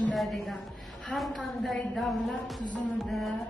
shunday degan har qanday davlat tuzumida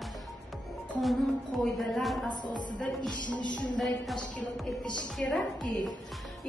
qonun qoidalar asosida ishni shunday tashkil etish kerakki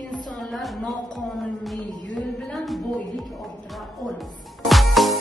insonlar noqonuniy yo'l bilan boylik orttira olmasin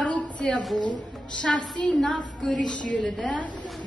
korrupsiya bu shaxsiy naf ko'rish yo'lida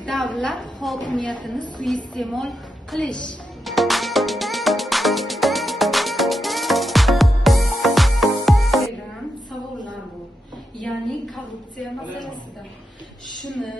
davlat hokimiyatini suiiste'mol qilish. Savollar bu. Ya'ni korrupsiya masalasida shuni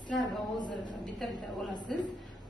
sizlar hozir bitta bitta olasiz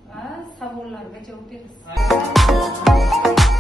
va savollarga javob berasiz.